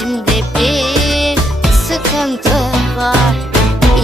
Şimdi bir sıkıntı var.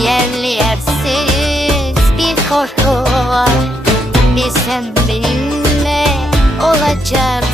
Yerli yersiz bir korku var. Bir sen benimle olacak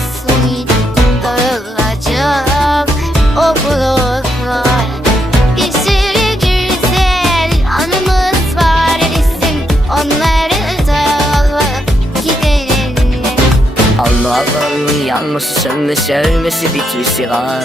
Yanması sönme sevmesi bitmesi var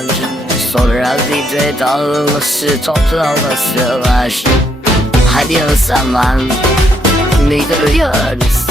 Sonra bir de dağılması toplanması var. Hadi o zaman ne duruyoruz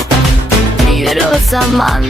Yürü o zaman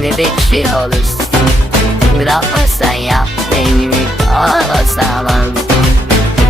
ne bekliyoruz? Bırakmazsan yap beni o zaman.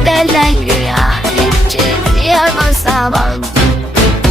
Benden güya geçiyor o zaman.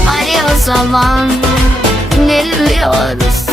Hadi o zaman ne duruyoruz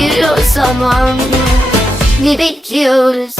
Yürü o zaman. Ne bekliyoruz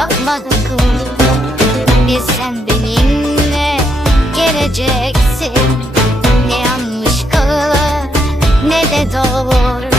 yapmadık Biz sen benimle geleceksin. Ne yanlış kalır ne de doğru.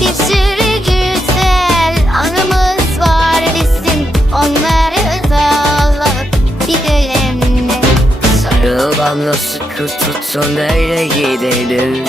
Bir sürü güzel anımız var. Bizim Onları da alıp gidelim Sarıl bana sıkı tutun öyle gidelim?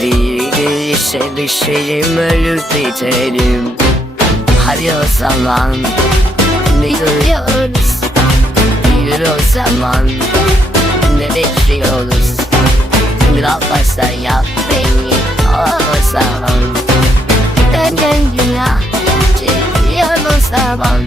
Değil değilse düşelim ölüp bitelim Hadi o zaman. Ne duruyoruz Yürü o zaman. Ne bekliyoruz? Bırakmazsan yap beni. O zaman. Benden günah geçiyor o zaman.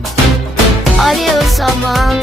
O zaman.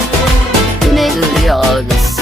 Ne duruyoruz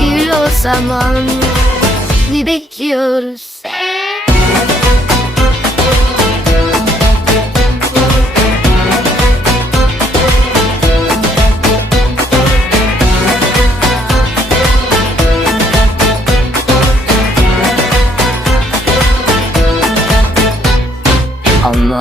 Yürü o zaman. Ne bekliyoruz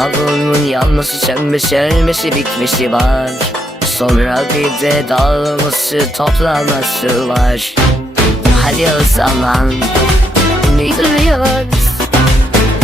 Anadolu'nun yanması sönmesi ölmesi bitmesi var. Sonra bir de dağılması toplanması var. Hadi o zaman. Ne duruyoruz?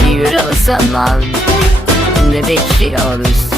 Yürü o zaman. Ne bekliyoruz?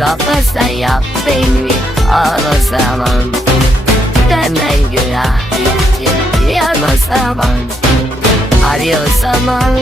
Laflarsan yap beni al o zaman. Benden günah yar o zaman. Hadi o zaman.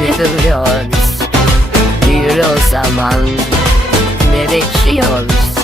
Ne duruyoruz Yürü o zaman. Ne bekliyoruz?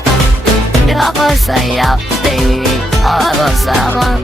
Ne yaparsan yap beni al o zaman.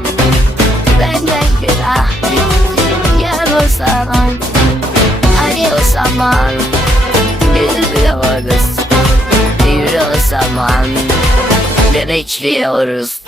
Benden günah yar o zaman. Hadi o zaman ne duruyoruz Yürü o zaman. Ne bekliyoruz